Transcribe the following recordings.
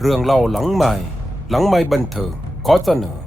เรื่องเล่าหลังใหม่ หลังไม่บันเทิง ขอเสนอ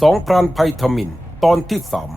สองพรานภัยทมินตอนที่สาม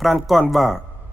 พรานก้อนว่า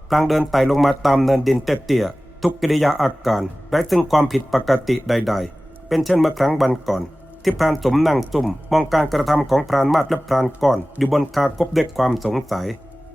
พลางเดินไต่ลงมาตามเนินดินเตี้ยๆทุกกิริยาอาการไร้ซึ่งความผิดปกติใด ๆ เป็นเช่นเมื่อครั้งวันก่อน ที่พรานสมนั่งซุ่มมองการกระทำของพรานมาดและพรานก้อนอยู่บนคากบด้วยความสงสัย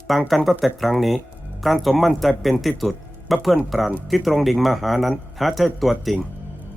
ต่างกันก็แต่ครั้งนี้พรานสมมั่นใจเป็นที่สุดว่าเพื่อนพรานที่ตรงดิ่งมาหานั้นหาใช่ตัวจริง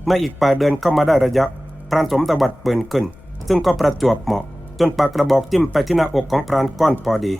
เมื่ออีกปลายเดินเข้ามาได้ระยะ พรานสมตวัดปืนขึ้น ซึ่งก็ประจวบเหมาะ จนปากกระบอกจิ้มไปที่หน้าอกของพรานก้อนพอดี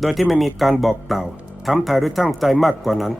โดยที่ไม่มีการบอกกล่าวทำถ่ายด้วยทั้งใจมากกว่านั้น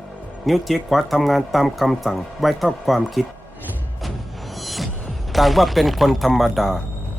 นิ้วชี้ขวาทำงานตามคำสั่งไว้เท่าความคิด ต่างว่าเป็นคนธรรมดา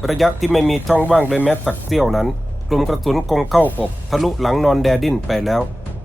ระยะที่ไม่มีช่องว่างเลยแม้สักเสี้ยวนั้นกลุ่มกระสุนคงเข้าอก ทะลุหลังนอนแดดิ้นไปแล้ว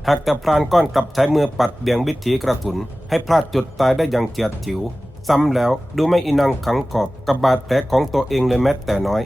หากแต่พรานก้อนกลับใช้มือปัดเบี่ยงวิถีกระสุน ให้พลาดจุดตายได้อย่างเฉียดฉิว ซ้ำแล้วดูไม่อินังขังขอบกับบาดแผลของตัวเองเลยแม้แต่น้อย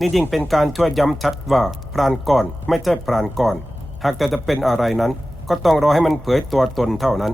นี่ยิ่งเป็นการช่วยย้ำชัดว่าพรานก้อนไม่ใช่พรานก้อน หากแต่จะเป็นอะไรนั้น ก็ต้องรอให้มันเผยตัวตนเท่านั้น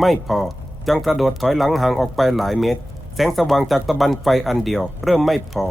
ไม่พอยังกระโดดถอยหลังห่างออกไปหลายเมตร แสงสว่างจากตะบันไฟอันเดียว เริ่มไม่พอ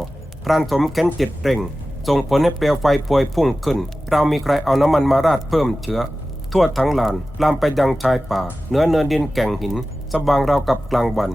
พรานสมเค้นจิตเร่ง ส่งผลให้เปลวไฟพวยพุ่งขึ้น เรามีใครเอาน้ำมันมาราดเพิ่มเชื้อ ทั่วทั้งลานลามไปยังชายป่าเหนือเนินดินแก่งหินสว่างราวกับกลางวัน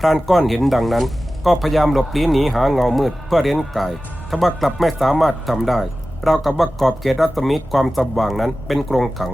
พรานก้อนเห็นดังนั้น ก็พยายามหลบลี้หนีหาเงามืดเพื่อเร้นกายทว่ากลับไม่สามารถทำได้เรากับว่ากรอบเขตรัศมีความสว่างนั้นเป็นกรงขัง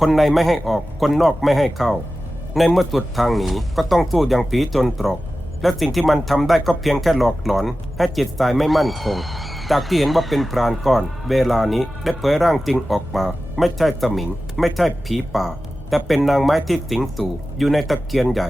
คนในไม่ให้ออกคนนอกไม่ให้เข้า ในเมื่อสุดทางหนีก็ต้องสู้อย่างผีจนตรอก และสิ่งที่มันทำได้ก็เพียงแค่หลอกหลอน ให้จิตใจไม่มั่นคง จากที่เห็นว่าเป็นพรานก้อน เวลานี้ได้เผยร่างจริงออกมา ไม่ใช่สมิง ไม่ใช่ผีป่า แต่เป็นนางไม้ที่สิงสู่อยู่ในตะเกียนใหญ่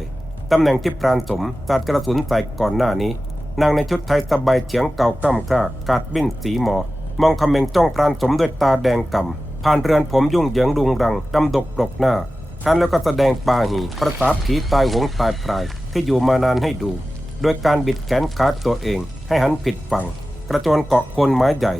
ตำแหน่งที่พรานสมสาดกระสุนใส่ก่อนหน้านี้ นางในชุดไทยสบายเฉียงเก่ากำกล้ากาดบิ้นสีหมอ มองคำเมงจ้องพรานสมด้วยตาแดงกำผ่านเรือนผมยุ่งเหยิงดุงรังดำดกปลกหน้าครั้นแล้วก็แสดงปาหีประสาผีตายหงตายพรายที่อยู่มานานให้ดู โดยการบิดแขนขาตัวเอง ให้หันผิดฝั่ง กระโจนเกาะโคนไม้ใหญ่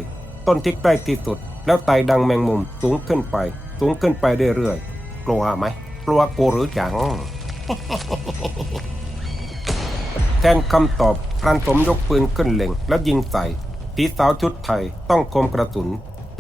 ต้นที่ใกล้ที่สุด แล้วไต่ดังแมงมุมสูงขึ้นไป สูงขึ้นไปเรื่อยๆกลัวไหมกลัวกูหรือจัง แทนคำตอบพรานสมยกปืนขึ้นเล็ง แล้วยิงใส่ผีสาวชุดไทยต้องคมกระสุน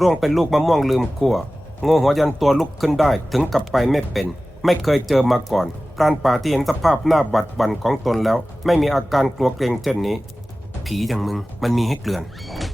ร่วงเป็นลูกมะม่วงลืมขั้วโง่หัวยันตัวลุกขึ้นได้ถึงกับไปไม่เป็น ไม่เคยเจอมาก่อนพรานป่าที่เห็นสภาพหน้าบัดบันของตนแล้ว ไม่มีอาการกลัวเกรงเช่นนี้ ผีอย่างมึงมันมีให้เกลื่อน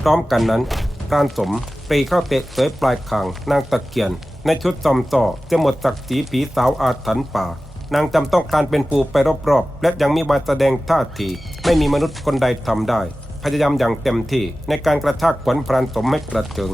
พร้อมกันนั้นพรานสมปรีเข้าเตะเสยปลายคางนางตะเกียน ในชุดซอมต่อจะหมดศักดิ์ศรีผีสาวอาถรรพ์ป่า นางจำต้องการเป็นปูไปรอบๆ และยังมีบาแสดงท่าที ไม่มีมนุษย์คนใดทำได้ พยายามอย่างเต็มที่ในการกระชากขวัญพรานสมให้กระเจิง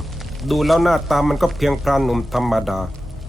ดูแล้วหน้าตามันก็เพียงพรานหนุ่มธรรมดา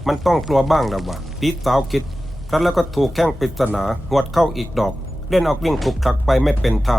มันต้องกลัวบ้างนะวะผีสาวคิดครั้นแล้วก็ถูกแข้งปริศนาหวดเข้าอีกดอก เล่นออกวิ่งคลุกคลักไปไม่เป็นท่า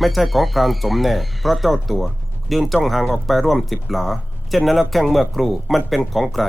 ไม่ใช่ของพรานสมแน่ เพราะเจ้าตัวยืนจ้องห่างออกไปร่วมสิบหลา เช่นนั้นแล้วแข้งเมื่อครู่มันเป็นของใคร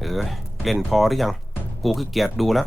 เออเล่นพอหรือยัง กูขี้เกียจดูแล้ว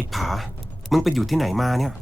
อ้ผา มึงไปอยู่ที่ไหนมาเนี่ย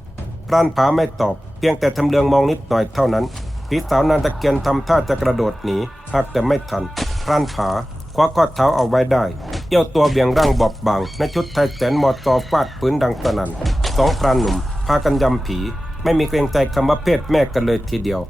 พรานผาไม่ตอบ เพียงแต่ทำเรืองมองนิดหน่อยเท่านั้นผีสาวนางตะเกียนทำท่าจะกระโดดหนีหากแต่ไม่ทันพรานผาคว้าข้อเท้าเอาไว้ได้เอี้ยวตัวเบี่ยงร่างบอบบาง ในชุดไทยแสนมอจอฟาดพื้นดังสนั่นสองพรานหนุ่ม พากันยำผี ไม่มีเกรงใจคำว่าเพศแม่กันเลยทีเดียว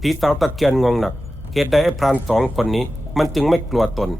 ผีสาวตะเกียนงงหนักเหตุใดไอ้พรานสองคนนี้ มันจึงไม่กลัวตน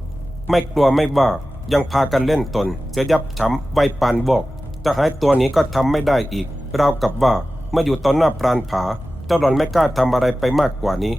ไม่กลัวไม่ว่ายังพากันเล่นตนเสียยับช้ำไวปานบอก จะหายตัวหนี้ก็ทำไม่ได้อีก เรากับว่าเมื่ออยู่ตอนหน้าพรานผา เจ้าหล่อนไม่กล้าทำอะไรไปมากกว่านี้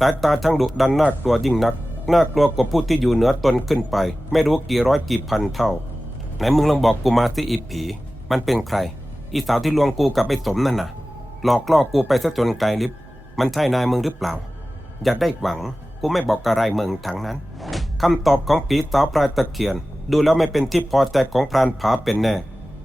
สายตาทั้งดุดันน่ากลัวยิ่งนัก น่ากลัวกว่าผู้ที่อยู่เหนือตนขึ้นไป ไม่รู้กี่ร้อยกี่พันเท่า ไหนมึงลองบอกกูมาสิอีผี มันเป็นใคร อีสาวที่ลวงกูกับไอ้สมนั่นนะหลอกล่อกูไปซะจนไกลลิบมันใช่นายมึงหรือเปล่า อย่าได้หวังกูไม่บอกอะไรมึงทั้งนั้นคำตอบของผีสาวปลายตะเคียน ดูแล้วไม่เป็นที่พอใจของพรานผาเป็นแน่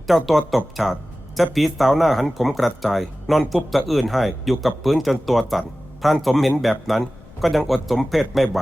เจ้าตัวตบฉาดจะผีสาวหน้าหันผมกระจาย นอนฟุบสะอื้นให้อยู่กับพื้นจนตัวสั่นพรานสมเห็นแบบนั้นก็ยังอดสมเพศไม่ไหว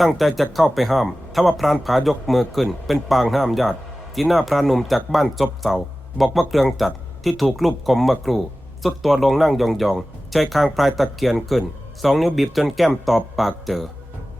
ตั้งใจจะเข้าไปห้ามทว่าพรานผายกมือขึ้น เป็นปางห้ามญาติจีหน้าพรานหนุ่มจากบ้านซบเซาบอกว่าเครื่องจัดที่ถูกลูบคมเมื่อครู่สุดตัวลงนั่งยองๆใช้คางปลายตะเกียนขึ้น สองนิ้วบีบจนแก้มตอบปากเจอ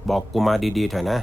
บอกกูมาดีๆเถอะนะ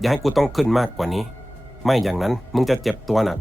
อย่าให้กูต้องขึ้นมากกว่านี้ ไม่อย่างนั้นมึงจะเจ็บตัวหนัก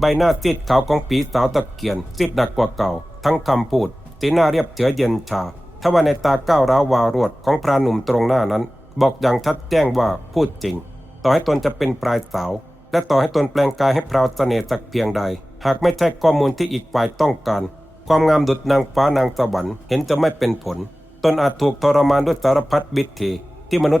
ใบหน้าซีดขาวของปีสาวตะเกียนซีดหนักกว่าเก่า ทั้งคำพูดสีหน้าเรียบเฉยเย็นชาทว่าในตาก้าวร้าววารวดของพรานหนุ่มตรงหน้านั้น บอกอย่างชัดแจ้งว่าพูดจริง ต่อให้ตนจะเป็นปลายสาว และต่อให้ตนแปลงกายให้พราวเสน่ห์สักเพียงใด หากไม่ใช่ข้อมูลที่อีกฝ่ายต้องการ ความงามดุจนางฟ้านางสวรรค์เห็นจะไม่เป็นผล ตนอาจถูกทรมานด้วยสารพัดบิดทีที่มนุษ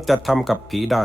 ย์จะทำกับผีได้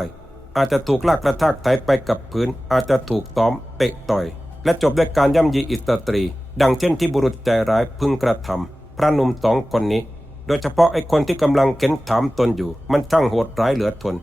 อาจจะถูกลากกระชากไถไปกับพื้น อาจจะถูกต้อมเตะต่อย และจบด้วยการย่ำยีอิสตรี ดังเช่นที่บุรุษใจร้ายพึงกระทำพระนุ่มสองคนนี้ โดยเฉพาะไอ้คนที่กำลังเค้นถามตนอยู่ มันช่างโหดร้ายเหลือทน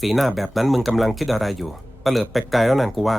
สีหน้าแบบนั้นมึงกำลังคิดอะไรอยู่ตะเลิดไปไกลแล้วนั่นกูว่า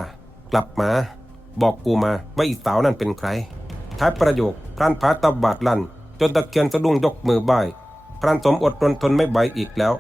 กลับมา บอกกูมาว่าอีสาวนั่นเป็นใคร ท้ายประโยคพรานผาตบาดลั่น จนตะเคียนสะดุ้งยกมือบ่ายพรานสมอดรนทนไม่ไหวอีกแล้ว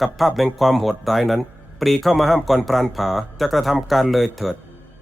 กับภาพแห่งความโหดร้ายนั้น ปรีเข้ามาห้ามก่อนพรานผาจะกระทำการเลยเถิด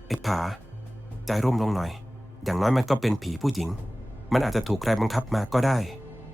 ไอ้ผา ใจร่มลงหน่อย อย่างน้อยมันก็เป็นผีผู้หญิง มันอาจจะถูกใครบังคับมาก็ได้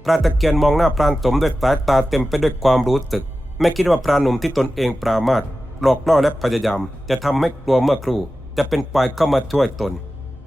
พรานตะเกียนมองหน้าพรานสมด้วยสายตาเต็มไปด้วยความรู้สึก ไม่คิดว่าพรานหนุ่มที่ตนเองปรามาสหลอกล่อและพยายาม จะทำให้กลัวเมื่อครู่ จะเป็นฝ่ายเข้ามาช่วยตน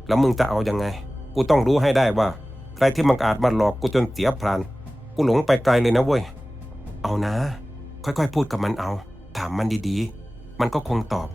แล้วมึงจะเอายังไง กูต้องรู้ให้ได้ว่า ใครที่มังอาจมาหลอกกูจนเสียพราน กูหลงไปไกลเลยนะเว้ย เอานะ ค่อยๆ พูดกับมันเอา ถามมันดีๆ มันก็คงตอบ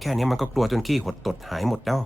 แค่นี้มันก็กลัวจนขี้หดตดหายหมดแล้ว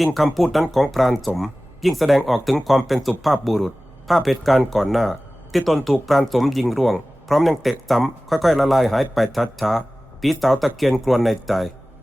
ยิ่งคำพูดนั้นของพรานสม ยิ่งแสดงออกถึงความเป็นสุภาพบุรุษ ภาพเหตุการณ์ก่อนหน้า ที่ตนถูกพรานสมยิงร่วง พร้อมยังเตะซ้ำค่อยๆ ละลายหายไปช้าๆผีสาวตะเกียนกลวนในใจ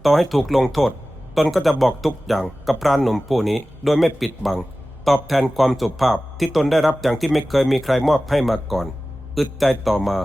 ต่อให้ถูกลงโทษ ตนก็จะบอกทุกอย่างกับพรานหนุ่มผู้นี้ โดยไม่ปิดบัง ตอบแทนความสุภาพที่ตนได้รับอย่างที่ไม่เคยมีใครมอบให้มาก่อน อึดใจต่อมา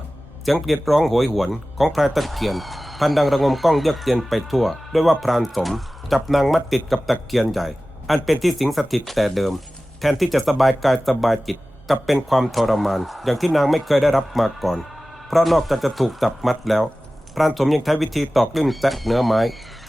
เสียงเกลียดร้องโหยหวนของพรายตะเกียน พันดังระงมกล้องเยือกเย็นไปทั่ว ด้วยว่าพรานสม จับนางมัดติดกับตะเกียนใหญ่ อันเป็นที่สิงสถิตแต่เดิม แทนที่จะสบายกายสบายจิตกับเป็นความทรมาน อย่างที่นางไม่เคยได้รับมาก่อน เพราะนอกจากจะถูกจับมัดแล้ว พรานสมยังใช้วิธีตอกลิ่มแตะเนื้อไม้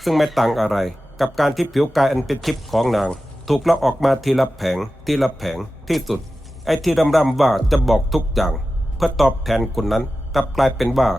ซึ่งไม่ต่างอะไร กับการที่ผิวกายอันเป็นทิพย์ของนาง ถูกเลาะออกมาทีละแผง ทีละแผงที่สุด ไอ้ที่รำรำว่าจะบอกทุกอย่าง เพื่อตอบแทนคนนั้นกลับกลายเป็นว่า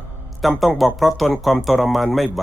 จำต้องบอกเพราะทนความทรมานไม่ไหว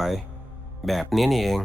แบบนี้นี่เอง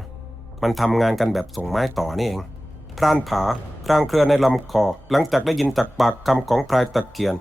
มันทำงานกันแบบส่งไม้ต่อนี่เอง พรานผาครางเครือในลำคอ หลังจากได้ยินจากปากคำของพรายตะเกียน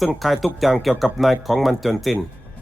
ซึ่งคายทุกอย่างเกี่ยวกับนายของมันจนสิ้น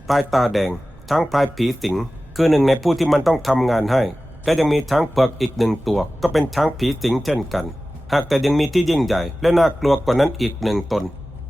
พรายตาแดง ช้างพรายผีสิง คือหนึ่งในผู้ที่มันต้องทำงานให้ และยังมีช้างเผือกอีกหนึ่งตัว ก็เป็นช้างผีสิงเช่นกัน หากแต่ยังมีที่ยิ่งใหญ่ และน่ากลัวกว่านั้นอีกหนึ่งตน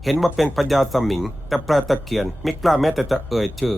เห็นว่าเป็นพญาสมิง แต่พรายตะเกียนไม่กล้าแม้แต่จะเอ่ยชื่อ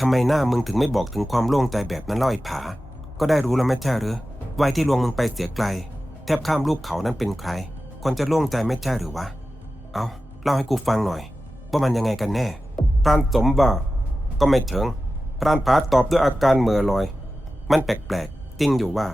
ทำไมหน้ามึงถึงไม่บอกถึงความโล่งใจแบบนั้นเล่าไอ้ผา ก็ได้รู้แล้วไม่ใช่หรือวัยที่ลวงมึงไปเสียไกล แทบข้ามลูกเขานั้นเป็นใครควรจะโล่งใจไม่ใช่หรือวะ เอาเล่าให้กูฟังหน่อย ว่ามันยังไงกันแน่ พรานสมว่าก็ไม่เชิง พรานผาตอบด้วยอาการเหม่อลอย มันแปลกๆจริงอยู่ว่า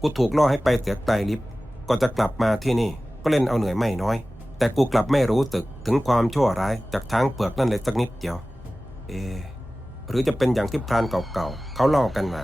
กูถูกล่อให้ไปเสียไกลลิฟต์ก็จะกลับมาที่นี่ก็เล่นเอาเหนื่อยไม่น้อย แต่กูกลับไม่รู้สึกถึงความชั่วร้ายจากช้างเผือกนั่นเลยสักนิดเดียว เอะ หรือจะเป็นอย่างที่พรานเก่าๆเขาเล่ากันมา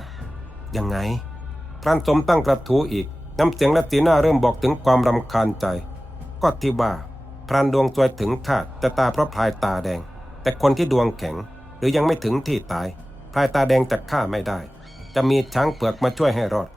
ยังไง พรานสมตั้งกระทู้อีก น้ำเสียงและสีหน้าเริ่มบอกถึงความรำคาญใจ ก็ที่ว่า พรานดวงซวยถึงคาดจะตาเพราะพลายตาแดง แต่คนที่ดวงแข็ง หรือยังไม่ถึงที่ตายพลายตาแดงจะฆ่าไม่ได้ จะมีช้างเผือกมาช่วยให้รอด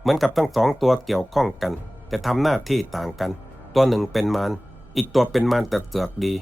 เหมือนกับทั้งสองตัวเกี่ยวข้องกัน แต่ทำหน้าที่ต่างกัน ตัวหนึ่งเป็นมารอีกตัวเป็นมารแต่เสือกดี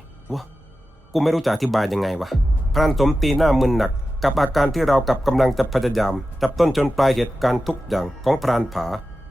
กูไม่รู้จะอธิบายยังไงวะพรานสมตีหน้ามึนหนัก กับอาการที่เรากับกำลังจะพยายาม จับต้นจนปลายเหตุการณ์ทุกอย่างของพรานผา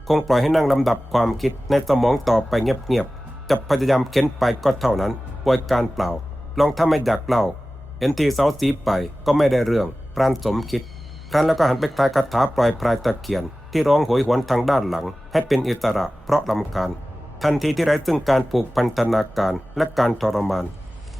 คงปล่อยให้นั่งลำดับความคิดในสมองต่อไปเงียบๆจะพยายามเข็นไปก็เท่านั้นป่วยการเปล่า ลองถ้าไม่อยากเล่าเห็นทีเสาสีไปก็ไม่ได้เรื่องพรานสมคิดครั้นแล้วก็หันไปคลายคาถาปล่อยพลายตะเกียน ที่ร้องโหยหวนทางด้านหลัง ให้เป็นอิสระเพราะลำคาญทันทีที่ไร้ซึ่งการผูกพันธนาการและการทรมาน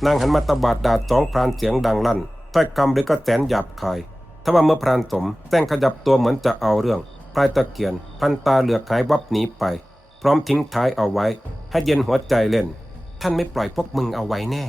นางหันมาตบาดดาดสองพรานเสียงดังลั่นถ้อยคำหรือก็แสนหยาบคายทว่าเมื่อพรานสมแซงขยับตัวเหมือนจะเอาเรื่องพลายตะเกียน พันตาเหลือกหายวับหนีไป พร้อมทิ้งท้ายเอาไว้ ให้เย็นหัวใจเล่น ท่านไม่ปล่อยพวกมึงเอาไว้แน่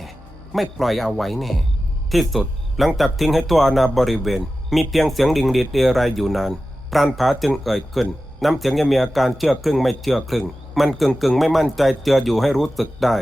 ไม่ปล่อยเอาไว้แน่ ที่สุดหลังจากทิ้งให้ตัวอาณาบริเวณ มีเพียงเสียงดิ่งดีดเอไรอยู่นาน พรานผาจึงเอ่ยขึ้น น้ำเสียงยังมีอาการเชื่อครึ่งไม่เชื่อครึ่ง มันกึ่งกึ่งไม่มั่นใจเจืออยู่ให้รู้สึกได้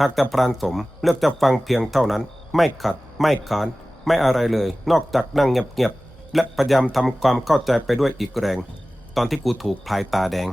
หากแต่พรานสมเลือกจะฟังเพียงเท่านั้น ไม่ขัด ไม่ขาน ไม่อะไรเลย นอกจากนั่งเงียบๆและพยายามทำความเข้าใจไปด้วยอีกแรง ตอนที่กูถูกพลายตาแดง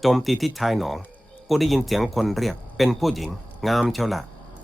โจมตีที่ชายหนอง กูได้ยินเสียงคนเรียก เป็นผู้หญิง งามเชียวละ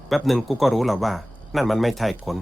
แป๊บหนึ่งกูก็รู้แล้วว่า นั่นมันไม่ใช่คน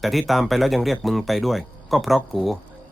แต่ที่ตามไปแล้วยังเรียกมึงไปด้วย ก็เพราะกู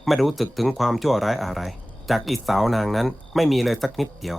ไม่รู้สึกถึงความชั่วร้ายอะไร จากอีสาวนางนั้นไม่มีเลยสักนิดเดียว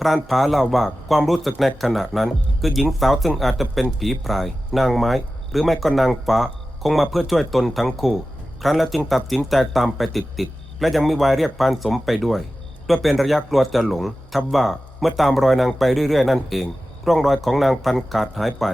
พรานผาเล่าว่าความรู้สึกในขณะนั้น คือหญิงสาวซึ่งอาจจะเป็นผีพราย นางไม้ หรือไม่ก็นางฟ้า คงมาเพื่อช่วยตนทั้งคู่ ครั้นแล้วจึงตัดสินใจตามไปติดๆและยังมีวายเรียกพรานสมไปด้วย ด้วยเป็นระยะกลัวจะหลง ทับว่าเมื่อตามรอยนางไปเรื่อยๆ นั่นเอง ร่องรอยของนางพันขาดหายไป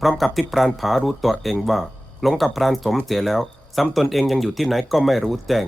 พร้อมกับที่พรานผารู้ตัวเองว่า หลงกับพรานสมเสียแล้ว ซ้ำตนเองยังอยู่ที่ไหนก็ไม่รู้แจ้ง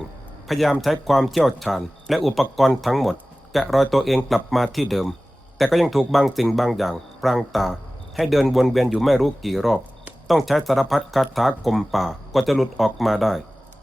พยายามใช้ความเชี่ยวชาญและอุปกรณ์ทั้งหมด กะรอยตัวเองกลับมาที่เดิม แต่ก็ยังถูกบางสิ่งบางอย่างพรางตา ให้เดินวนเวียนอยู่ไม่รู้กี่รอบ ต้องใช้สารพัดคาถากลมป่ากว่าจะหลุดออกมาได้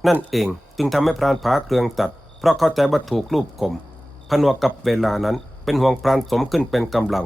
นั่นเองจึงทำให้พรานผาเครืองจัด เพราะเข้าใจว่าถูกลูบกลมผนวกกับเวลานั้นเป็นห่วงพรานสมขึ้นเป็นกำลัง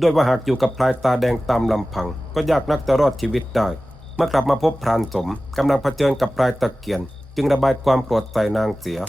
ด้วยว่าหากอยู่กับพลายตาแดงตามลำพัง ก็ยากนักจะรอดชีวิตได้ เมื่อกลับมาพบพรานสมกำลังเผชิญกับพลายตะเกียน จึงระบายความโกรธใส่นางเสีย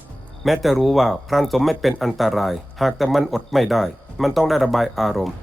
แม้จะรู้ว่าพรานสมไม่เป็นอันตราย หากแต่มันอดไม่ได้ มันต้องได้ระบายอารมณ์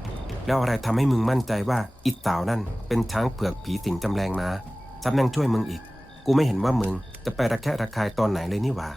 แล้วอะไรทำให้มึงมั่นใจว่าอีสาวนั่นเป็นช้างเผือกผีสิงจำแรงมาซ้ำยังช่วยมึงอีก กูไม่เห็นว่ามึงจะไประแคะระคายตอนไหนเลยนี่หว่า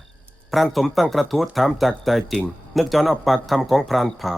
พรานสมตั้งกระทู้ถามจากใจจริง นึกจอนเอาปากคำของพรานผา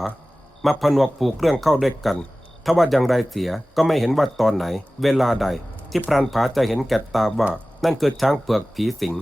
มาผนวกผูกเรื่องเข้าด้วยกันถ้าว่าอย่างไรเสียก็ไม่เห็นว่าตอนไหน เวลาใด ที่พรานผาจะเห็นแก่ตาว่า นั่นคือช้างเผือกผีสิง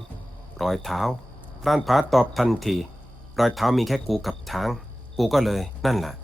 รอยเท้า รานผาตอบทันที รอยเท้ามีแค่กูกับช้าง กูก็เลย นั่นแหละ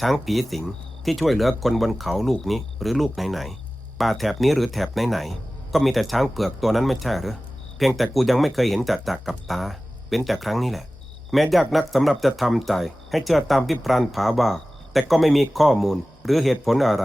ช้างผีสิงที่ช่วยเหลือคนบนเขาลูกนี้หรือลูกไหนๆป่าแถบนี้หรือแถบไหนๆก็มีแต่ช้างเผือกตัวนั้นไม่ใช่หรือเพียงแต่กูยังไม่เคยเห็นจัดจากกับตา เว้นแต่ครั้งนี้แหละ แม้ยากนักสำหรับจะทำใจ ให้เชื่อตามที่พรานผาว่า แต่ก็ไม่มีข้อมูลหรือเหตุผลอะไร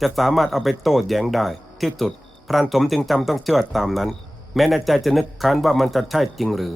จะสามารถเอาไปโต้แย้งได้ ที่สุดพรานสมจึงจำต้องเชื่อตามนั้น แม้ในใจจะนึกค้านว่ามันจะใช่จริงหรือ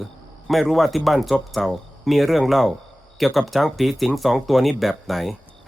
ไม่รู้ว่าที่บ้านซบเซามีเรื่องเล่า เกี่ยวกับช้างผีสิงสองตัวนี้แบบไหน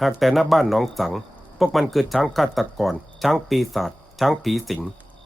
หากแต่หน้าบ้านหนองสัง พวกมันคือช้างฆาตกร ช้างปีศาจ ช้างผีสิง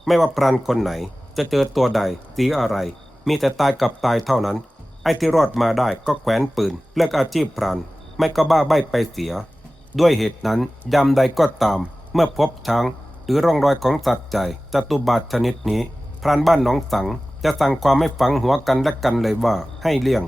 ไม่ว่าพรานคนไหน จะเจอตัวใด สีอะไร มีแต่ตายกับตายเท่านั้น ไอ้ที่รอดมาได้ก็แขวนปืน เลิกอาชีพพราน ไม่ก็บ้าใบไปเสีย ด้วยเหตุนั้นยามใดก็ตาม เมื่อพบช้าง หรือร่องรอยของสัตว์ใจจตุบาทชนิดนี้ พรานบ้านหนองสัง จะสั่งความไม่ฝังหัวกันและกันเลยว่าให้เลี่ยง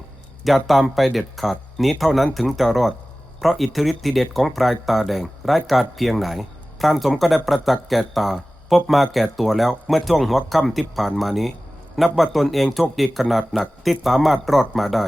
อย่าตามไปเด็ดขาดนี้เท่านั้นถึงจะรอด เพราะอิทธิฤทธิเดชของพรายตาแดงร้ายกาจเพียงไหนพรานสมก็ได้ประจักษ์แก่ตา พบมาแก่ตัวแล้วเมื่อช่วงหัวค่ำที่ผ่านมานี้ นับว่าตนเองโชคดีขนาดหนักที่สามารถรอดมาได้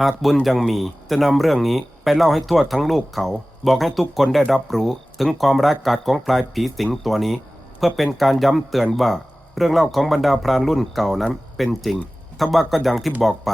หากบุญยังมีจะนำเรื่องนี้ไปเล่าให้ทั่วทั้งลูกเขา บอกให้ทุกคนได้รับรู้ ถึงความร้ายกาจของพลายผีสิงตัวนี้ เพื่อเป็นการย้ำเตือนว่า เรื่องเล่าของบรรดาพรานรุ่นเก่านั้นเป็นจริงทว่าก็อย่างที่บอกไป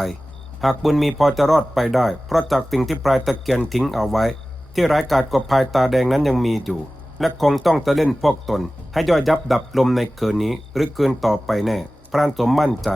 หากบุญมีพอจะรอดไปได้ เพราะจากสิ่งที่ปลายตะเกียนทิ้งเอาไว้ ที่ร้ายกาจกว่าพายตาแดงนั้นยังมีอยู่ และคงต้องจะเล่นพวกตน ให้ย่อยยับดับลมในคืนนี้ หรือคืนต่อไปแน่ พรานสมมั่นใจ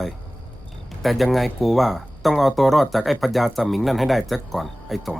แต่ยังไงกูว่าต้องเอาตัวรอดจากไอ้พญาสมิงนั่นให้ได้ซะก่อนไอ้สม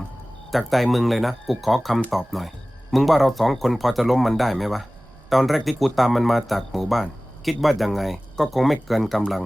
จากใจมึงเลยนะกูขอคำตอบหน่อย มึงว่าเราสองคนพอจะล้มมันได้ไหมวะตอนแรกที่กูตามมันมาจากหมู่บ้าน คิดว่ายังไงก็คงไม่เกินกำลัง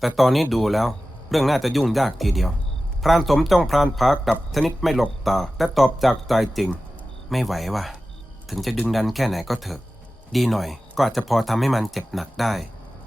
แต่ตอนนี้ดูแล้ว เรื่องน่าจะยุ่งยากทีเดียว พรานสมจ้องพรานผากับชนิดไม่หลบตา และตอบจากใจจริง ไม่ไหวว่ะ ถึงจะดึงดันแค่ไหนก็เถอะ ดีหน่อยก็อาจจะพอทำให้มันเจ็บหนักได้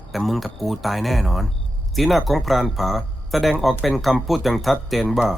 แต่มึงกับกูตายแน่นอน สีหน้าของพรานผาแสดงออกเป็นคำพูดอย่างชัดเจนว่า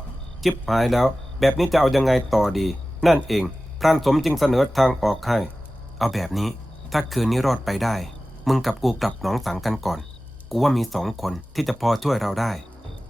จิบหายแล้ว แบบนี้จะเอายังไงต่อดี นั่นเองพรานสมจึงเสนอทางออกให้ เอาแบบนี้ ถ้าคืนนี้รอดไปได้ มึงกับกูกลับหนองสังกันก่อน กูว่ามีสองคนที่จะพอช่วยเราได้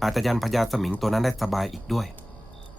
อาจจะยันพญาสมิงตัวนั้นได้สบายอีกด้วย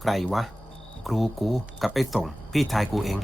ใครวะ ครูกูกับไอ้ส่ง พี่ชายกูเอง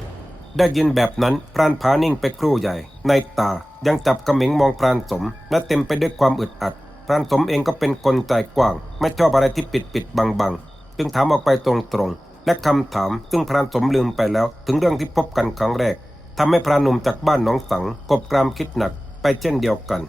ได้ยินแบบนั้นพรานผานิ่งไปครู่ใหญ่ ในตายังจับกระเหม็งมองพรานสม และเต็มไปด้วยความอึดอัดพรานสมเองก็เป็นคนใจกว้าง ไม่ชอบอะไรที่ปิดปิดบังบังจึงถามออกไปตรงตรงๆและคำถามซึ่งพรานสมลืมไปแล้ว ถึงเรื่องที่พบกันครั้งแรกทำให้พรานหนุ่มจากบ้านหนองสังกบกรามคิดหนัก ไปเช่นเดียวกัน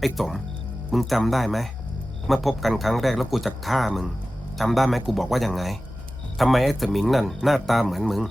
ไอ้สม มึงจำได้ไหมเมื่อพบกันครั้งแรกแล้วกูจะฆ่ามึงจำได้ไหมกูบอกว่ายังไงทำไมไอ้สมิงนั่นหน้าตาเหมือนมึง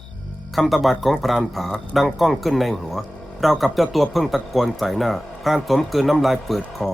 คำตบัดของพรานผาดังก้องขึ้นในหัว เรากับเจ้าตัวเพิ่งตะโกนใส่หน้า พรานสมกลืนน้ำลายเปิดคอ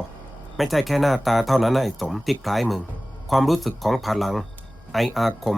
ไม่ใช่แค่หน้าตาเท่านั้นนะไอ้สมที่คล้ายมึง ความรู้สึกของพลัง ไออาคม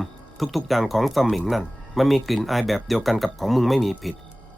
ทุกๆอย่างของสมิงนั่น มันมีกลิ่นอายแบบเดียวกันกับของมึงไม่มีผิด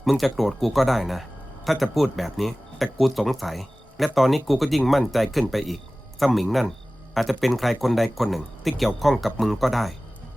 มึงจะโกรธกูก็ได้นะ ถ้าจะพูดแบบนี้ แต่กูสงสัย และตอนนี้กูก็ยิ่งมั่นใจขึ้นไปอีก สมิงนั่น อาจจะเป็นใครคนใดคนหนึ่งที่เกี่ยวข้องกับมึงก็ได้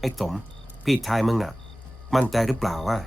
ไอ้สม พี่ชายมึงน่ะ มั่นใจหรือเปล่าว่า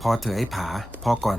พอเถอะไอ้ผา พอก่อน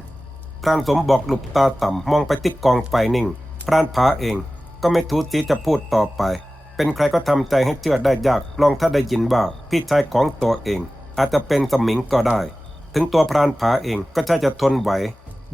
พรานสมบอกหลุบตาต่ำมองไปที่กองไฟนิ่ง พรานผาเองก็ไม่ทูสีจะพูดต่อไป เป็นใครก็ทำใจให้เชื่อได้ยาก ลองถ้าได้ยินว่าพี่ชายของตัวเอง อาจจะเป็นสมิงก็ได้ ถึงตัวพรานผาเองก็ใช่จะทนไหว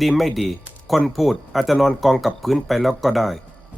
ดีไม่ดี คนพูดอาจจะนอนกองกับพื้นไปแล้วก็ได้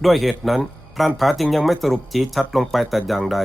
ด้วยเหตุนั้นพรานผาจึงยังไม่สรุปชี้ชัดลงไปแต่อย่างใด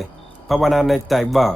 ภาวนาในใจว่า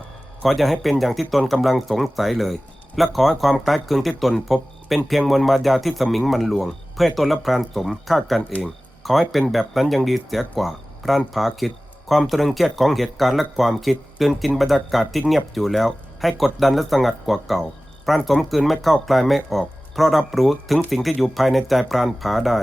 ขออย่าให้เป็นอย่างที่ตนกำลังสงสัยเลย และขอให้ความคล้ายคลึงที่ตนพบ เป็นเพียงมวลมายาที่สมิงมันลวง เพื่อตนและพรานสมฆ่ากันเอง ขอให้เป็นแบบนั้นยังดีเสียกว่า พรานผาคิด ความตรึงเครียดของเหตุการณ์และความคิดเตือนกินบรรยากาศที่เงียบอยู่แล้ว ให้กดดันและสงัดกว่าเก่า พรานสมกืนไม่เข้าคลายไม่ออก เพราะรับรู้ถึงสิ่งที่อยู่ภายในใจพรานผาได้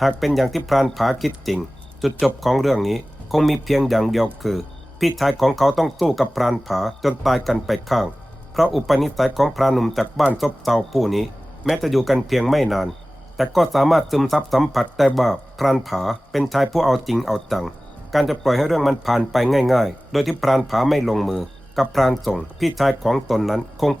หากเป็นอย่างที่พรานผาคิดจริง จุดจบของเรื่องนี้คงมีเพียงอย่างเดียวคือ พี่ชายของเขาต้องสู้กับพรานผาจนตายกันไปข้าง เพราะอุปนิสัยของพรานหนุ่มจากบ้านซบเซาผู้นี้ แม้จะอยู่กันเพียงไม่นาน แต่ก็สามารถซึมซับสัมผัสได้ว่าพรานผาเป็นชายผู้เอาจริงเอาจัง การจะปล่อยให้เรื่องมันผ่านไปง่าย ๆ โดยที่พรานผาไม่ลงมือ กับพรานส่งพี่ชายของตนนั้นคงเ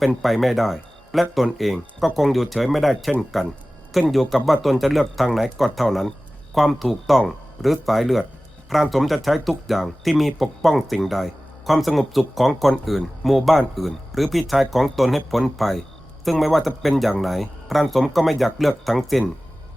ป็นไปไม่ได้ และตนเองก็คงอยู่เฉยไม่ได้เช่นกัน ขึ้นอยู่กับว่าตนจะเลือกทางไหนก็เท่านั้น ความถูกต้องหรือสายเลือด พรานสมจะใช้ทุกอย่างที่มีปกป้องสิ่งใด ความสงบสุขของคนอื่น หมู่บ้านอื่น หรือพี่ชายของตนให้พ้นภัย ซึ่งไม่ว่าจะเป็นอย่างไหน พรานสมก็ไม่อยากเลือกทั้งสิ้น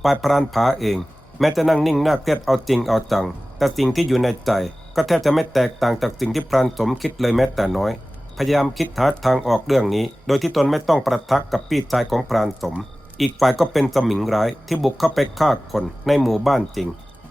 ปลายพรานผาเอง แม้จะนั่งนิ่งหน้าเครียดเอาจริงเอาจัง แต่สิ่งที่อยู่ในใจ ก็แทบจะไม่แตกต่างจากสิ่งที่พรานสมคิดเลยแม้แต่น้อย พยายามคิดหาทางออกเรื่องนี้ โดยที่ตนไม่ต้องประทะกับพี่ชายของพรานสม อีกฝ่ายก็เป็นสมิงร้ายที่บุกเข้าไปฆ่าคนในหมู่บ้านจริง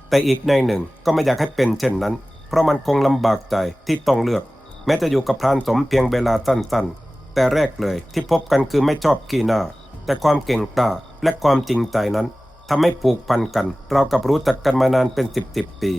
แต่อีกในหนึ่งก็ไม่อยากให้เป็นเช่นนั้น เพราะมันคงลำบากใจที่ต้องเลือก แม้จะอยู่กับพรานสมเพียงเวลาสั้นๆ แต่แรกเลยที่พบกันคือไม่ชอบขี้หน้า แต่ความเก่งกล้าและความจริงใจนั้นทำให้ผูกพันกัน เรากับรู้จักกันมานานเป็นสิบสิบปี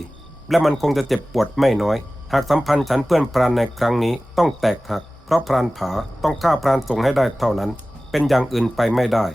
และมันคงจะเจ็บปวดไม่น้อย หากสัมพันธ์ฉันเพื่อนพรานในครั้งนี้ต้องแตกหัก เพราะพรานผาต้องฆ่าพรานส่งให้ได้เท่านั้น เป็นอย่างอื่นไปไม่ได้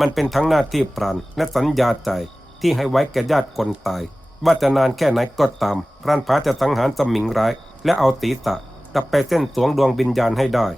มันเป็นทั้งหน้าที่พรานและสัญญาใจที่ให้ไว้แก่ญาติคนตาย ว่าจะนานแค่ไหนก็ตาม พรานผาจะสังหารสมิงร้าย และเอาศีรษะกลับไปเส้นสวงดวงวิญญาณให้ได้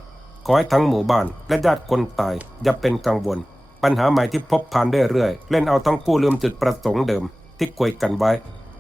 ขอให้ทั้งหมู่บ้านและญาติคนตายอย่าเป็นกังวล ปัญหาใหม่ที่พบผ่านเรื่อยๆเล่นเอาทั้งคู่ลืมจุดประสงค์เดิม ที่คุยกันไว้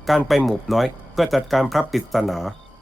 การไปหมู่น้อยเพื่อจัดการพระปริศนา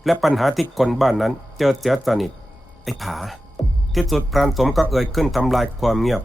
และปัญหาที่คนบ้านนั้นเจอเสียสนิท ไอ้ผา ที่สุดพรานสมก็เอ่ยขึ้นทำลายความเงียบ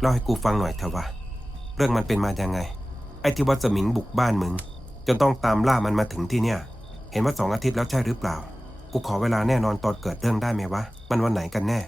เล่าให้กูฟังหน่อยเถอะวะเรื่องมันเป็นมายังไง ไอ้ที่ว่าสมิงบุกบ้านมึง จนต้องตามล่ามันมาถึงที่เนี่ย เห็นว่าสองอาทิตย์แล้วใช่หรือเปล่า กูขอเวลาแน่นอนตอนเกิดเรื่องได้ไหมวะ มันวันไหนกันแน่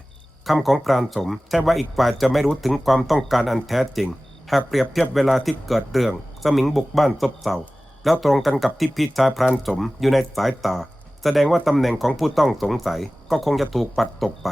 คำของพรานสมใช่ว่าอีกฝ่ายจะไม่รู้ถึงความต้องการอันแท้จริง หากเปรียบเทียบเวลาที่เกิดเรื่อง สมิงบุกบ้านซบเซาแล้วตรงกันกับที่พี่ชายพรานสมอยู่ในสายตา แสดงว่าตำแหน่งของผู้ต้องสงสัยก็คงจะถูกปัดตกไป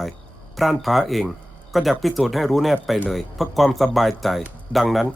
พรานผาเองก็อยากพิสูจน์ให้รู้แน่ไปเลย เพื่อความสบายใจ ดังนั้น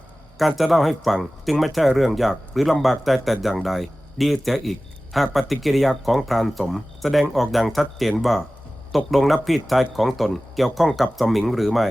การจะเล่าให้ฟังจึงไม่ใช่เรื่องยากหรือลำบากใจแต่อย่างใด ดีเสียอีก หากปฏิกิริยาของพรานสม แสดงออกอย่างชัดเจนว่า ตกลงแล้วพี่ชายของตนเกี่ยวข้องกับสมิงหรือไม่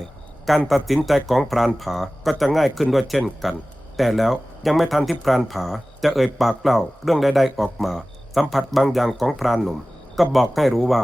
การตัดสินใจของพรานผาก็จะง่ายขึ้นด้วยเช่นกัน แต่แล้วยังไม่ทันที่พรานผาจะเอ่ยปากเล่าเรื่องใดๆออกมา สัมผัสบางอย่างของพรานหนุ่ม ก็บอกให้รู้ว่า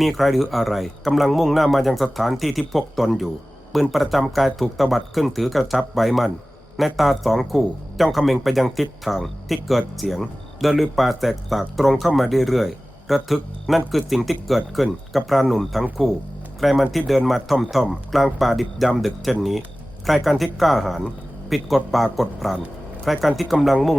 มีใครหรืออะไรกำลังมุ่งหน้ามายังสถานที่ที่พวกตนอยู่ปืนประจำกายถูกตวัดขึ้นถือกระชับไว้มัน ในตาสองคู่จ้องเขม็งไปยังทิศทางที่เกิดเสียง เดินลุยป่าแสกสากตรงเข้ามาเรื่อยๆระทึกนั่นคือสิ่งที่เกิดขึ้นกับพรานหนุ่มทั้งคู่ ใครมันที่เดินมาท่อมๆกลางป่าดิบยามดึกเช่นนี้ ใครกันที่กล้าหาญผิดกฎป่ากฎพรานใครกันที่กำลังมุ่ง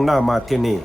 หน้ามาที่นี่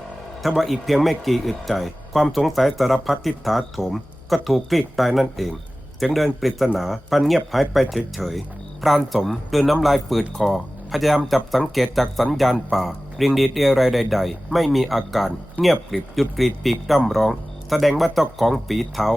ถ้าว่าอีกเพียงไม่กี่อึดใจ ความสงสัยสารพัดที่ถาโถม ก็ถูกคลี่คลายนั่นเองเสียงเดินปริศนาพันเงียบหายไปเฉยๆพรานสมเดินน้ำลายฝืดคอ พยายามจับสังเกตจากสัญญาณป่า ริงดีดเอไรใด ๆ ไม่มีอาการ เงียบกริบหยุดกรีดปีกร่ำร้อง แสดงว่าเจ้าของฝีเท้า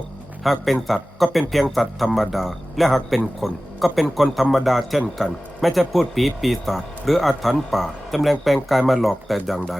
หากเป็นสัตว์ก็เป็นเพียงสัตว์ธรรมดา และหากเป็นคนก็เป็นคนธรรมดาเช่นกัน ไม่ใช่พูดผีปีศาจหรืออาถรรพ์ป่าจำแรงแปลงกายมาหลอกแต่อย่างใด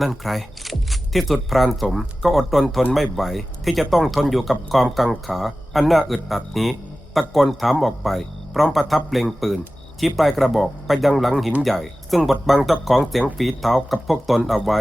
นั่นใคร ที่สุดพรานสมก็อดทนทนไม่ไหว ที่จะต้องทนอยู่กับความกังขา อันน่าอึดอัดนี้ ตะโกนถามออกไป พร้อมประทับเล็งปืน ชี้ปลายกระบอกไปยังหลังหินใหญ่ ซึ่งบดบังเจ้าของเสียงฝีเท้ากับพวกตนเอาไว้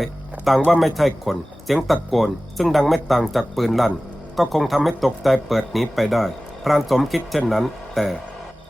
ต่างว่าไม่ใช่คน เสียงตะโกน ซึ่งดังไม่ต่างจากปืนลั่น ก็คงทำให้ตกใจเปิดหนีไปได้ พรานสมคิดเช่นนั้น แต่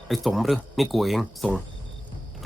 ไอ้สมหรือนี่กูเองส่ง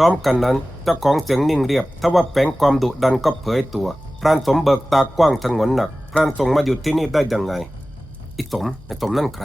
พร้อมกันนั้นเจ้าของเสียงนิ่งเรียบถ้าว่าแฝงความดุดันก็เผยตัวพรานสมเบิกตากว้างชงนหนักพรานส่งมาอยู่ที่นี่ได้ยังไงไอ้สมไอ้สมนั่นใคร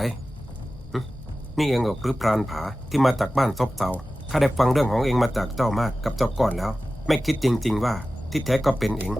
นี่เองหรือพรานผาที่มาจากบ้านซบเซาข้าได้ฟังเรื่องของเองมาจากเจ้ามากกับเจ้าก่อนแล้ว ไม่คิดจริง ๆ ว่าที่แท้ก็เป็นเอง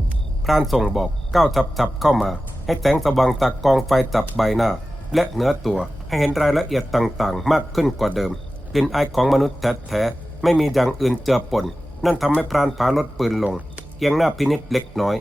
พรานส่งบอกก้าวจับๆเข้ามา ให้แสงสว่างจากกองไฟจับใบหน้า และเนื้อตัวให้เห็นรายละเอียดต่างๆ มากขึ้นกว่าเดิมกลิ่นอายของมนุษย์แท้ๆ ไม่มีอย่างอื่นเจือปน นั่นทำให้พรานผาลดปืนลงเอียงหน้าพินิษเล็กน้อย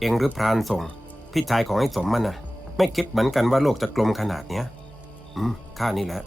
เองหรือพรานส่ง พี่ชายของไอ้สมมันนะไม่คิดเหมือนกันว่าโลกจะกลมขนาดเนี้ย อืมข้านี่แหละ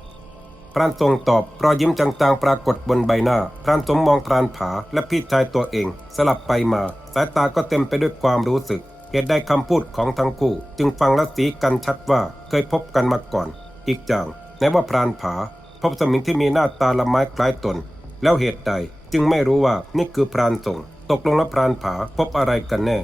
พรานทรงตอบรอยยิ้มจางๆปรากฏบนใบหน้า พรานสมมองพรานผาและพี่ชายตัวเอง สลับไปมา สายตาก็เต็มไปด้วยความรู้สึก เหตุใดคำพูดของทั้งคู่ จึงฟังและสีกันชัดว่าเคยพบกันมาก่อน อีกอย่างแม้ว่าพรานผา พบสมิงที่มีหน้าตาละไม้คล้ายตน แล้วเหตุใดจึงไม่รู้ว่านี่คือพรานส่ง ตกลงแล้วพรานผาพบอะไรกันแน่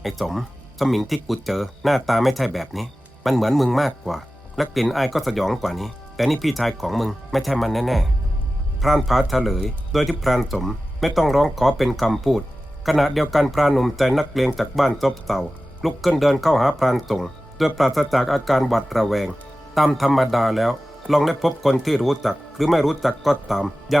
ไอ้สม สมิงที่กูเจอหน้าตาไม่ใช่แบบนี้ มันเหมือนมึงมากกว่า และกลิ่นอายก็สยองกว่านี้ แต่นี่พี่ชายของมึงไม่ใช่มันแน่ๆพรานผาเฉลย โดยที่พรานสมไม่ต้องร้องขอเป็นคำพูด ขณะเดียวกันพรานหนุ่มใจนักเลงจากบ้านซบเต่า ลุกขึ้นเดินเข้าหาพรานส่งด้วยปราศจากอาการหวัดระแวง ตามธรรมดาแล้ว ลองได้พบคนที่รู้จัก หรือไม่รู้จักก็ตาม ยา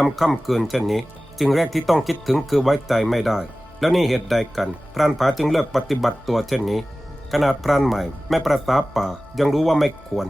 มค่ำคืนเช่นนี้จึงแรกที่ต้องคิดถึงคือไว้ใจไม่ได้ แล้วนี่เหตุใดกัน พรานผาจึงเลือกปฏิบัติตัวเช่นนี้ ขนาดพรานใหม่แม่ประสาป่ายังรู้ว่าไม่ควร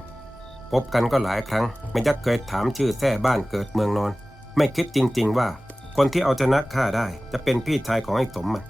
พบกันก็หลายครั้งไม่ยักเคยถามชื่อแท้บ้านเกิดเมืองนอน ไม่คิดจริง ๆ ว่า คนที่เอาชนะข้าได้ จะเป็นพี่ชายของไอ้สมมัน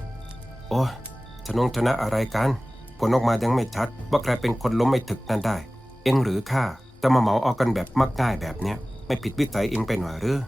โอ้ชนงชนะอะไรกันผลออกมายังไม่ชัด ว่าใครเป็นคนล้มไม่ถึกนั่นได้ เอ็งหรือข้า จะมาเหมาเอากันแบบมักง่ายแบบเนี้ยไม่ผิดวิสัยเองไปหน่อยหรือ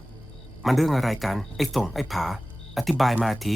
มันเรื่องอะไรกัน ไอ้ส่งไอ้ผา อธิบายมาที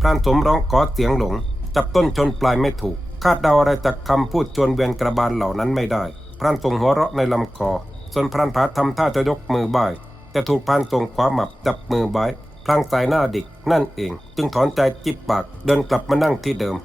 พรานสมร้องขอเสียงหลง จับต้นชนปลายไม่ถูก คาดเดาอะไรจากคำพูดชวนเวียนกระบาลเหล่านั้นไม่ได้ พรานส่งหัวเราะในลำคอ ส่วนพรานผาทำท่าจะยกมือบ่าย แต่ถูกพรานส่งขวาหมับจับมือไว้พลางสายหน้าดิกนั่นเอง จึงถอนใจจิบปากเดินกลับมานั่งที่เดิม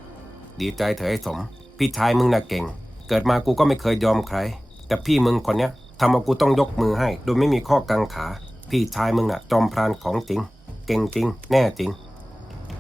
ดีใจเถอะไอ้สม พี่ชายมึงน่ะเก่ง เกิดมากูก็ไม่เคยยอมใคร แต่พี่มึงคนเนี้ยทำเอากูต้องยกมือให้ โดยไม่มีข้อกังขา พี่ชายมึงน่ะ จอมพรานของจริง เก่งจริง แน่จริง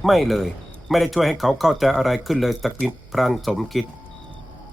ไม่เลย ไม่ได้ช่วยให้เขาเข้าใจอะไรขึ้นเลยสักนิดพรานสมคิด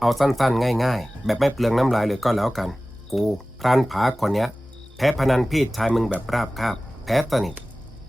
เอาสั้นๆ ง่าย ๆ แบบไม่เปลืองน้ำลายเลยก็แล้วกัน กูพรานผาคนเนี้ยแพ้พนันพี่ชายมึงแบบราบคาบ แพ้สนิท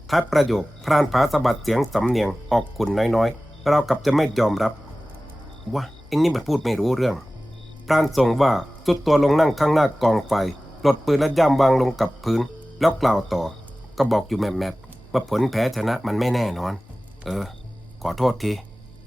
ท้าประโยคพรานผาสะบัดเสียงสำเนียงออกขุนน้อยๆ เรากับจะไม่ยอมรับว่าเอ็งนี่มันพูดไม่รู้เรื่อง พรานส่งว่า สุดตัวลงนั่งข้างหน้ากองไฟปลดปืนและย่ามวางลงกับพื้น แล้วกล่าวต่อ ก็บอกอยู่แมบๆว่าผลแพ้ชนะมันไม่แน่นอน เออ ขอโทษที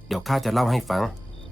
เดี๋ยวข้าจะเล่าให้ฟัง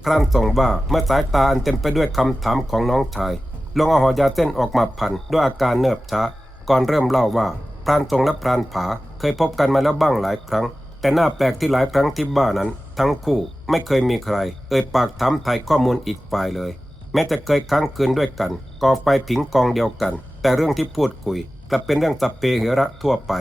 พรานส่งว่าเมื่อสายตาอันเต็มไปด้วยคำถามของน้องชายลงเอาหอยาเส้นออกมาพันด้วยอาการเนิบช้า ก่อนเริ่มเล่าว่า พรานทรงและพรานผาเคยพบกันมาแล้วบ้างหลายครั้ง แต่หน้าแปลกที่หลายครั้งที่บ้านนั้น ทั้งคู่ไม่เคยมีใคร เอ่ยปากถามไทยข้อมูลอีกฝ่ายเลย แม้จะเคยค้างคืนด้วยกันก่อไฟผิงกองเดียวกัน แต่เรื่องที่พูดคุยกลับเป็นเรื่องสัพเพเหระทั่วไป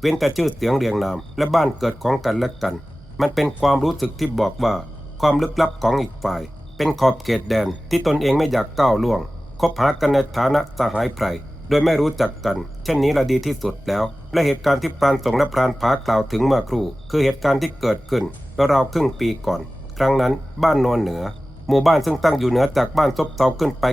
เว้นแต่ชื่อเสียงเรียงนาม และบ้านเกิดของกันและกัน มันเป็นความรู้สึกที่บอกว่า ความลึกลับของอีกฝ่าย เป็นขอบเขตแดนที่ตนเองไม่อยากก้าวล่วงคบหากันในฐานะสหายไพรโดยไม่รู้จักกัน เช่นนี้ละดีที่สุดแล้ว และเหตุการณ์ที่พรานส่งและพรานผากล่าวถึงเมื่อครู่ คือเหตุการณ์ที่เกิดขึ้นราวครึ่งปีก่อน ครั้งนั้นบ้านโนนเหนือ หมู่บ้านซึ่งตั้งอยู่เหนือจากบ้านซบเซาขึ้นไป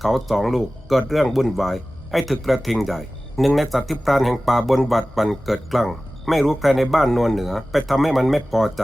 เขาสองลูก เกิดเรื่องวุ่นวายไอ้ถึกกระทิงใหญ่ หนึ่งในสัตว์ที่พรานแห่งป่าบนบัดปันเกิดกลั่ง ไม่รู้ใครในบ้านโนนเหนือ ไปทำให้มันไม่พอใจ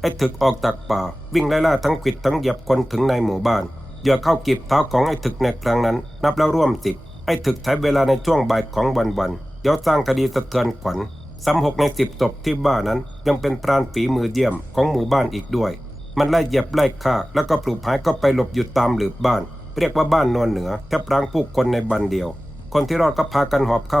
ไอ้ถึกออกจากป่า วิ่งไล่ล่าทั้งขวิดทั้งเหยียบคนถึงในหมู่บ้านเหยื่อเข้ากีบเท้าของไอ้ถึกในครั้งนั้น นับแล้วร่วมสิบไอ้ถึกใช้เวลาในช่วงบ่ายของวันวันเดี๋ยวสร้างคดีสะเทือนขวัญซ้ำหกในสิบศพที่บ้านนั้นยังเป็นพรานฝีมือเยี่ยมของหมู่บ้านอีกด้วย มันไล่เหยียบไล่ฆ่า แล้วก็ปลุกหายก็ไปหลบอยู่ตามหลืบบ้าน เรียกว่าบ้านนวลเหนือแทบร้างผู้คนในบันเดียว คนที่รอดก็พากันหอบข้า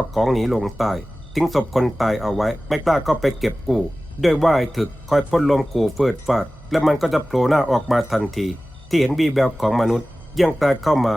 วของหนีลงใต้ทิ้งศพคนตายเอาไว้ ไม่กล้าก็ไปเก็บกู้ ด้วยว่าไอ้ถึกคอยพ่นลมกูเฟิดฟาด และมันก็จะโผล่หน้าออกมาทันที ที่เห็นวีแววของมนุษย์ยี่ยงกลายเข้ามา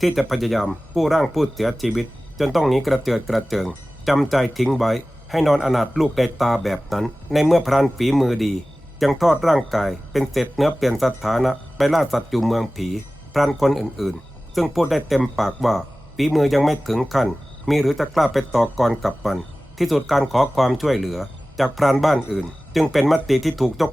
ที่จะพยายามกู้ร่างผู้เสียชีวิต จนต้องหนีกระเจิดกระเจิงจำใจทิ้งไว้ ให้นอนอนาถลูกในตาแบบนั้น ในเมื่อพรานฝีมือดี ยังทอดร่างกายเป็นเศษเนื้อเปลี่ยนสถานะไปล่าสัตว์อยู่เมืองผีพรานคนอื่นๆ ซึ่งพูดได้เต็มปากว่าฝีมือยังไม่ถึงขั้น มีหรือจะกล้าไปต่อกรกับมัน ที่สุดการขอความช่วยเหลือ จากพรานบ้านอื่น จึงเป็นมติที่ถูกยก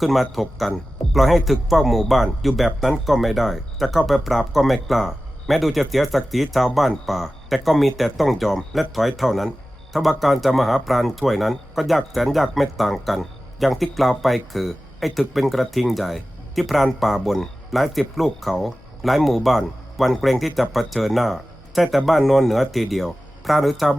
ขึ้นมาถกกันปล่อยให้ถึกเฝ้าหมู่บ้านอยู่แบบนั้นก็ไม่ได้ จะเข้าไปปราบก็ไม่กล้า แม้ดูจะเสียศักดิ์ศรีชาวบ้านป่า แต่ก็มีแต่ต้องยอมและถอยเท่านั้นถ้าว่าการจะมาหาปราณช่วยนั้นก็ยากแสนยากไม่ต่างกัน อย่างที่กล่าวไปคือ ไอ้ถึกเป็นกระทิงใหญ่ ที่พรานป่าบน หลายสิบลูกเขา หลายหมู่บ้าน วันเกรงที่จะเผชิญหน้า ใช่แต่บ้านโนนเหนือทีเดียว พรานหรือชาว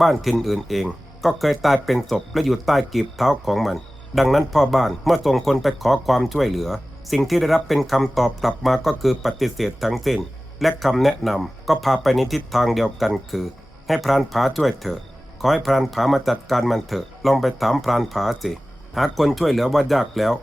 บ้านถิ่นอื่นเอง ก็เคยตายเป็นศพและอยู่ใต้กีบเท้าของมัน ดังนั้นพ่อบ้านเมื่อส่งคนไปขอความช่วยเหลือ สิ่งที่ได้รับเป็นคำตอบกลับมาก็คือปฏิเสธทั้งสิ้น และคำแนะนำก็พาไปในทิศทางเดียวกันคือ ให้พรานผาช่วยเถอะขอให้พรานผามาจัดการมันเถอะ ลองไปถามพรานผาสิ หาคนช่วยเหลือว่ายากแล้ว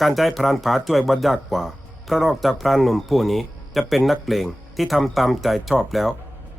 การให้พรานผาช่วยว่ายากกว่า เพราะนอกจากพรานหนุ่มผู้นี้จะเป็นนักเลงที่ทำตามใจชอบแล้ว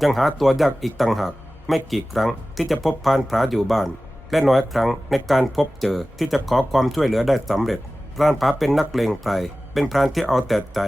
ยังหาตัวยากอีกต่างหาก ไม่กี่ครั้งที่จะพบพรานผาอยู่บ้าน และน้อยครั้งในการพบเจอที่จะขอความช่วยเหลือได้สำเร็จ พรานผาเป็นนักเลงไพรเป็นพรานที่เอาแต่ใจ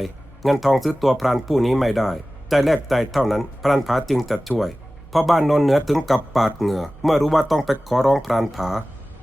เงินทองซื้อตัวพรานผู้นี้ไม่ได้ ใจแลกใจเท่านั้น พรานผาจึงจะช่วยพ่อบ้านโนนเหนือถึงกับปาดเหงื่อ เมื่อรู้ว่าต้องไปขอร้องพรานผา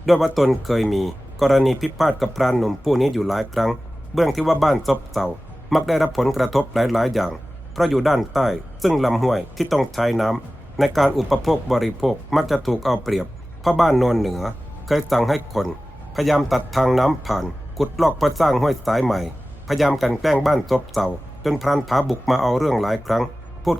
ด้วยว่าตนเคยมี กรณีพิพาทกับพรานหนุ่มผู้นี้อยู่หลายครั้ง เบื้องที่ว่าบ้านซบเซามักได้รับผลกระทบหลายๆ อย่าง เพราะอยู่ด้านใต้ ซึ่งลำห้วยที่ต้องใช้น้ำในการอุปโภคบริโภคมักจะถูกเอาเปรียบเพ่อบ้านโนนเหนือ เคยสั่งให้คน พยายามตัดทางน้ำผ่านขุดลอกเพื่อสร้างห้วยสายใหม่ พยายามกันแกล้งบ้านซบเซาจนพรานผาบุกมาเอาเรื่องหลายครั้ง พูด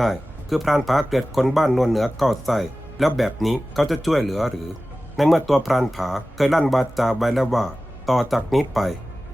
ง่ายๆคือพรานผาเกลียดคนบ้านโนนเหนือเข้าใส่แล้วแบบนี้เขาจะช่วยเหลือหรือ ในเมื่อตัวพรานผาเคยลั่นบาจาไว้แล้วว่า ต่อจากนี้ไป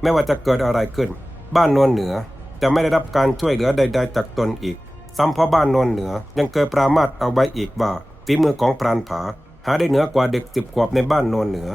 ไม่ว่าจะเกิดอะไรขึ้น บ้านโนนเหนือจะไม่ได้รับการช่วยเหลือใด ๆ จากตนอีก ซ้ำเพราะบ้านโนนเหนือยังเคยปรามาสเอาไว้อีกว่าฝีมือของพรานผา หาได้เหนือกว่าเด็กสิบขวบในบ้านโนนเหนือ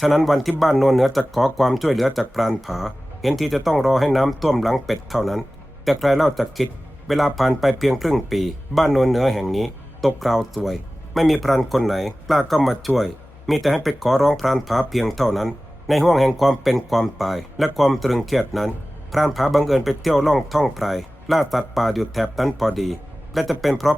ฉะนั้นวันที่บ้านโนนเหนือจะขอความช่วยเหลือจากพรานผา เห็นทีจะต้องรอให้น้ำท่วมหลังเป็ดเท่านั้น แต่ใครเล่าจะคิด เวลาผ่านไปเพียงครึ่งปี บ้านโนนเหนือแห่งนี้ ตกกราวสวย ไม่มีพรานคนไหนกล้าเข้ามาช่วย มีแต่ให้ไปขอร้องพรานผาเพียงเท่านั้น ในห้วงแห่งความเป็นความตาย และความตรึงเครียดนั้น พรานผาบังเอิญไปเที่ยวล่องท่องไพรล่าสัตว์ป่าอยู่แถบนั้นพอดี และจะเป็นเพราะ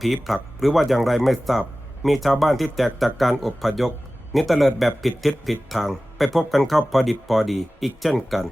ผีผลักหรือว่าอย่างไรไม่ทราบ มีชาวบ้านที่แตกจากการอบพยพนิเตลิดแบบผิดทิศผิดทาง ไปพบกันเข้าพอดิบพอดี อีกเช่นกัน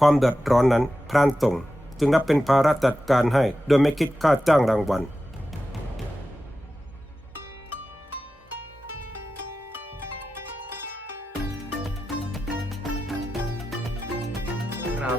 ความเดือดร้อนนั้นพรานส่งจึงรับเป็นภาระจัดการให้ โดยไม่คิดค่าจ้างรางวัล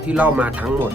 ที่เล่ามาทั้งหมด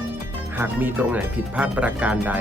หากมีตรงไหนผิดพลาดประการใด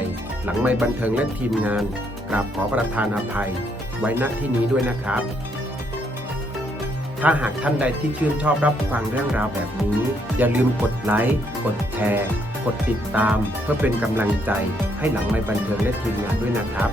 หลังไม่บันเทิงและทีมงานกราบขอประทานอภัย ไว้ณที่นี้ด้วยนะครับ ถ้าหากท่านใดที่ชื่นชอบรับฟังเรื่องราวแบบนี้ อย่าลืมกดไลค์กดแชร์กดติดตาม เพื่อเป็นกำลังใจให้หลังไม่บันเทิงและทีมงานด้วยนะครับ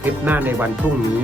คลิปหน้าในวันพรุ่งนี้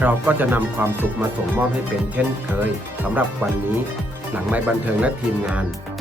เราก็จะนำความสุขมาส่งมอบให้เป็นเช่นเคยสำหรับวันนี้ หลังไม่บันเทิงและทีมงาน